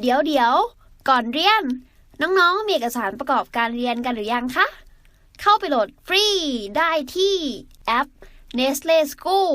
เดี๋ยวเดี๋ยว ก่อนเรียน น้องๆ มีเอกสารประกอบการเรียนกันหรือยังคะ เข้าไปโหลดฟรีได้ที่แอป Nestle School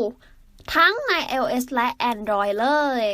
ทั้งใน iOS และ Android เลย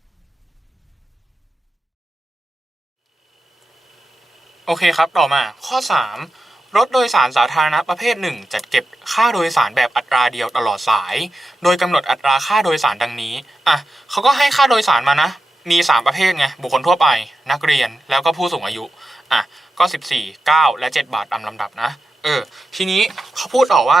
โอเคครับ ต่อมาข้อ 3 รถโดยสารสาธารณะประเภทหนึ่งจัดเก็บค่าโดยสารแบบอัตราเดียวตลอดสาย โดยกำหนดอัตราค่าโดยสารดังนี้ อะเขาก็ให้ค่าโดยสารมานะ มี 3 ประเภทไงบุคคลทั่วไปนักเรียนแล้วก็ผู้สูงอายุอะก็ 14 9 และ 7 บาทตามลำดับนะเออทีนี้เขาพูดต่อว่า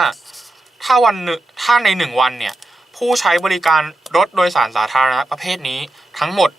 ถ้าวันหนึ่งถ้าในหนึ่งวันเนี่ยผู้ใช้บริการรถโดยสารสาธารณะประเภทนี้ทั้งหมด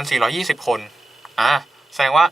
2,420 คนอะแสดงว่า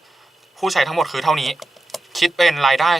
ผู้ใช้ทั้งหมดคือเท่านี้ คิดเป็นรายได้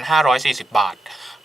32,540 บาท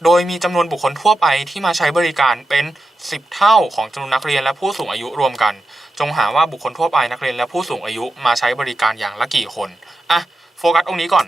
โดยมีจำนวนบุคคลทั่วไปที่มาใช้บริการเป็น 10 เท่าของจำนวนนักเรียนและผู้สูงอายุรวมกัน จงหาว่าบุคคลทั่วไปนักเรียนและผู้สูงอายุมาใช้บริการอย่างละกี่คนอะโฟกัสตรงนี้ก่อน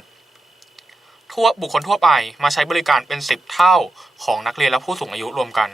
ทั่วบุคคลทั่วไปมาใช้บริการเป็น 10 เท่าของนักเรียนและผู้สูงอายุรวมกัน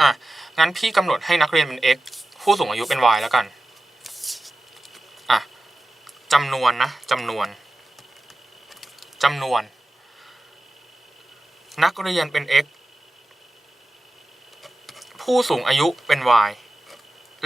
อะงั้นพี่กำหนดให้นักเรียนเป็น x ผู้สูงอายุเป็น y แล้วกันอะจำนวนนะจำนวนจำนวน นักเรียนเป็น x ผู้สูงอายุเป็น y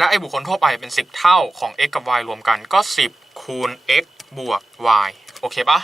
และไอ้บุคคลทั่วไปเป็น 10 เท่าของ x กับ y รวมกันก็ 10 คูณ x บวก y โอเคปะ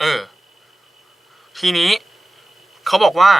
เออ ทีนี้เขาบอกว่า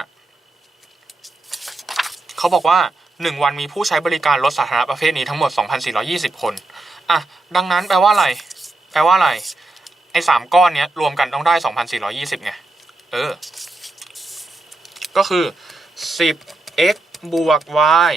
เขาบอกว่า 1 วันมีผู้ใช้บริการรถสาธารณะประเภทนี้ทั้งหมด 2,420 คน อะ ดังนั้นแปลว่าอะไร แปลว่าอะไร ไอ้สามก้อนเนี้ยรวมกันต้องได้ 2,420 ไง เออ ก็คือ 10x บวก y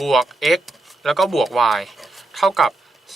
บวก x แล้วก็บวก y เท่ากับ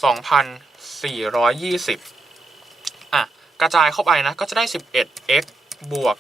2,420อะกระจายเข้าไปนะ ก็จะได้ 11x บวก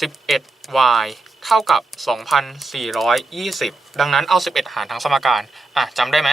11y เท่ากับ 2,420 ดังนั้นเอา 11 หารทั้งสมการอะจำได้ไหม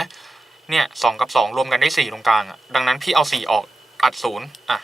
เนี่ย2กับ 2 รวมกันได้ 4 ตรงกลางอะดังนั้นพี่เอา 4 ออกอัด0อะ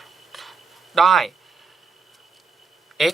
ได้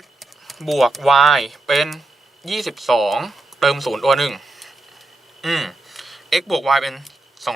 x บวก y เป็น 22 เติม 0 ตัวหนึ่งอืม x บวก y เป็น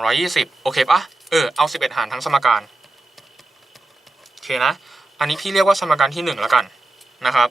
220 โอเคปะเออ เอา 11 หารทั้งสมการ โอเคนะ อันนี้พี่เรียกว่าสมการที่ 1 แล้วกันนะครับ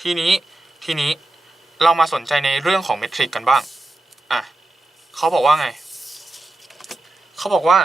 ทีนี้ ทีนี้เรามาสนใจในเรื่องของเมทริกกันบ้าง อะเขาบอกว่าไง เขาบอกว่า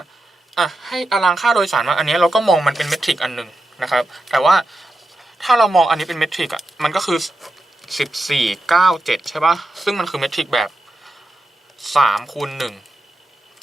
อะ ให้ตารางค่าโดยสารมา อันนี้เราก็มองมันเป็นเมทริกอันหนึ่งนะครับ แต่ว่าถ้าเรามองอันนี้เป็นเมทริกอะ มันก็คือสิบสี่เก้าเจ็ดใช่ปะซึ่งมันคือเมทริกแบบ สามคูณหนึ่ง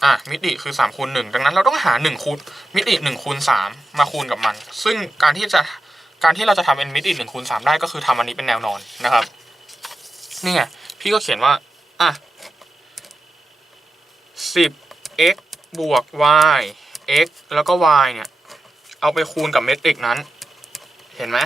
อะมิติคือสามคูณหนึ่งดังนั้นเราต้องหาหนึ่งคูณมิติหนึ่งคูณสามมาคูณกับมัน ซึ่งการที่จะการที่เราจะทำเป็นมิติหนึ่งคูณสามได้ก็คือทำอันนี้เป็นแนวนอนนะครับนี่ไงพี่ก็เขียนว่าอะสิบ x บวก y x แล้วก็ y เนี่ย เอาไปคูณกับเมตริกนั้น เห็นไหม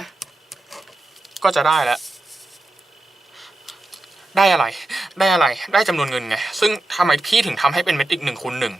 ก็จะได้แล้ว ได้อะไร ได้อะไรได้จำนวนเงินไง ซึ่งทำไมพี่ถึงทำให้เป็นเมตริกหนึ่งคูณหนึ่ง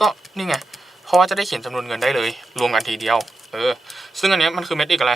ก็นี่ไง เพราะว่าจะได้เขียนจำนวนเงินได้เลย รวมกันทีเดียว เออ ซึ่งอันนี้มันคือเมตริกอะไร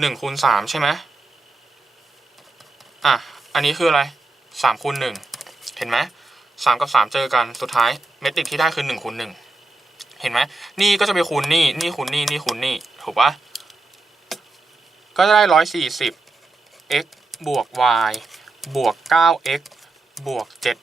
หนึ่งคูณสามใช่ไหมอะ อันนี้คืออะไรสามคูณหนึ่งเห็นไหมสามกับสามเจอกันสุดท้ายเมตริกที่ได้คือหนึ่งคูณหนึ่งเห็นไหมนี่ก็จะไปคูณนี่นี่คูณนี่นี่คูณนี่ถูกปะก็จะได้ร้อยสี่สิบ x บวก y บวกเก้า x บวกเจ็ด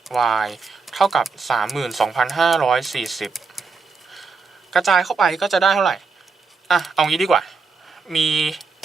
y เท่ากับสามหมื่นสองพันห้าร้อยสี่สิบกระจายเข้าไปก็จะได้เท่าไหร่ อะ เอางี้ดีกว่า มี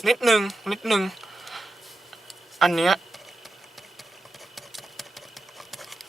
นิดนึง นิดนึง อันเนี้ย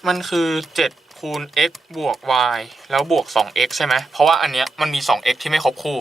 มันคือ 7 คูณ x บวก y แล้วบวก 2x ใช่ไหม เพราะว่าอันเนี้ยมันมี 2x ที่ไม่ครบคู่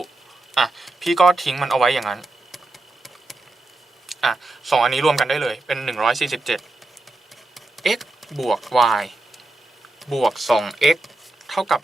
อะ พี่ก็ทิ้งมันเอาไว้อย่างนั้น อะสองอันนี้รวมกันได้เลยเป็น 147 x บวก y บวก 2x เท่ากับ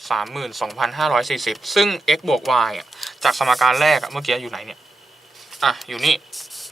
32,540 ซึ่ง x บวก y อะจากสมการแรกอะเมื่อกี้อยู่ไหนเนี่ย อะ อยู่นี่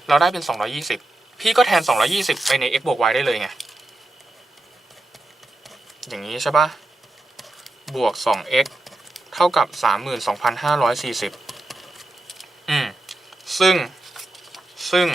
เราได้เป็น 220 พี่ก็แทน 220 ไปใน x บวก y ได้เลยไง อย่างนี้ใช่ปะบวก 2x เท่ากับ 32,540 อืม ซึ่ง ซึ่ง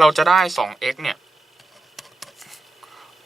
เราจะได้ 2x เนี่ย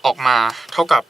อกมาเท่ากับ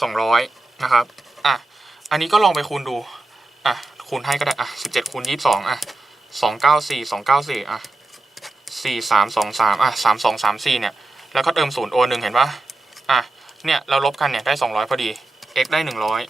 สองร้อยนะครับ อะ อันนี้ก็ลองไปคูณดู อะ คูณให้ก็ได้ อะสิบเจ็ดคูณยี่สิบสองอะสองเก้าสี่สองเก้าสี่อะสี่สามสองสามอะสามสองสามสี่เนี่ย แล้วก็เติมศูนย์โอหนึ่งเห็นปะอะ เนี่ย เราลบกันเนี่ยได้สองร้อยพอดี x ได้หนึ่งร้อย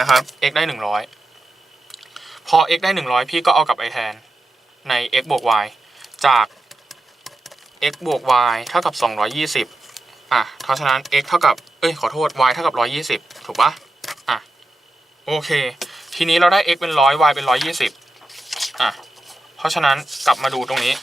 นะครับ x ได้หนึ่งร้อยพอ x ได้หนึ่งร้อยพี่ก็เอากลับไปแทนใน x บวก y จาก x บวก y เท่ากับสองร้อยยี่สิบอะ เพราะฉะนั้น x เท่ากับ เอ้ย ขอโทษ y เท่ากับร้อยยี่สิบถูกปะอะ โอเค ทีนี้เราได้ x เป็นร้อย y เป็นร้อยยี่สิบอะ เพราะฉะนั้นกลับมาดูตรงนี้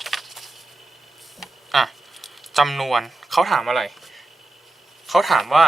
อะจำนวนเขาถามอะไร เขาถามว่า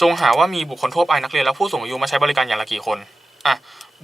จงหาว่ามีบุคคลทั่วไปนักเรียนและผู้สูงอายุมาใช้บริการอย่างละกี่คน อะ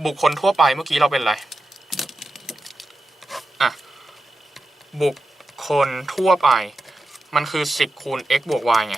บุคคลทั่วไปเมื่อกี้เราเป็นอะไร อะ บุคคลทั่วไป มันคือ 10คูณ x บวก y ไง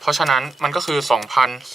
เพราะฉะนั้นมันก็คือ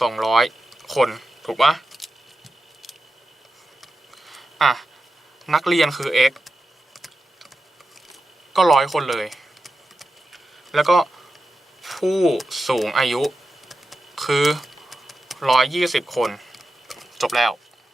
2,200 คน ถูกปะอะ นักเรียนคือ x ก็ร้อยคนเลย แล้วก็ผู้สูงอายุคือร้อยยี่สิบคน จบแล้ว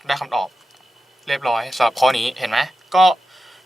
ได้คำตอบ เรียบร้อยสำหรับข้อนี้เห็นไหมก็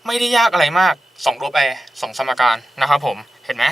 ไม่ได้ยากอะไรมากสองลบแอร์สองสมการนะครับผมเห็นไหม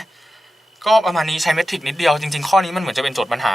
ก็ประมาณนี้ใช้เมทริกนิดเดียวจริงๆข้อนี้มันเหมือนจะเป็นโจทย์ปัญหา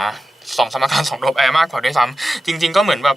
สองสมการสองลบแอร์มากกว่าด้วยซ้ำจริง ๆ ก็เหมือนแบบ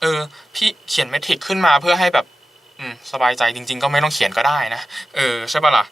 เออพี่เขียนเมทริกขึ้นมาเพื่อให้แบบอืมสบายใจจริง ๆ ก็ไม่ต้องเขียนก็ได้นะเออใช่ปะล่ะ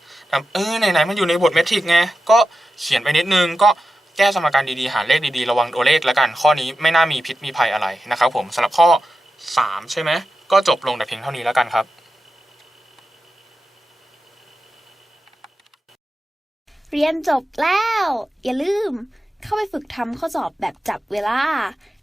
เออไหนๆมันอยู่ในบทเมทริกไงก็เขียนไปนิดนึงก็แก้สมการดีๆ หาเลขดีๆ ระวังตัวเลขแล้วกัน ข้อนี้ไม่น่ามีพิษมีภัยอะไรนะครับผมสำหรับข้อ 3 ใช่ไหมก็จบลงแต่เพียงเท่านี้แล้วกันครับ เรียนจบแล้ว อย่าลืม เข้าไปฝึกทำข้อสอบแบบจับเวลา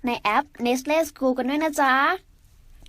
ในแอป Nestle School กันด้วยนะจ๊ะ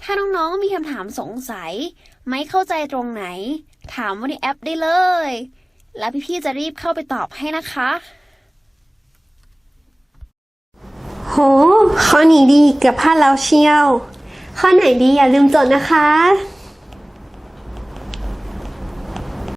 ถ้าน้องๆมีคำถามสงสัย ไม่เข้าใจตรงไหน ถามว่าในแอปได้เลย แล้วพี่ๆจะรีบเข้าไปตอบให้นะคะ โห ข้อนี้ดีเกือบพลาดแล้วเชียว ข้อไหนดีอย่าลืมจดนะคะ